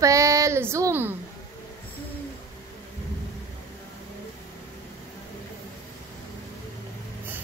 Spell zoom.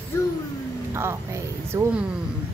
Zoom. Okay, zoom.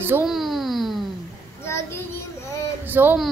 Zoom. Zoom.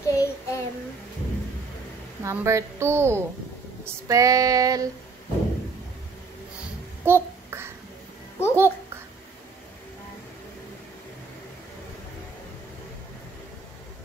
KM. Number two. Spell. Cook.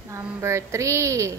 Number three.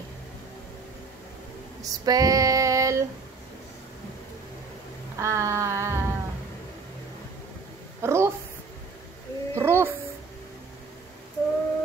Spell ah roof. Roof. Uh.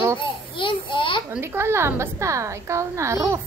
Roof. Yan eh. Hindi ko alam. Basta, ikaw na. Roof.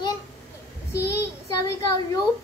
Yan. Si, sabi ka, you.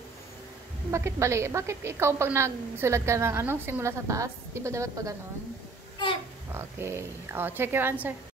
Bakit bali? Bakit ikaw pag nagsulat ka ng ano, simula sa taas? Di ba dapat pa ganon? F. Okay. Oh, check your answer.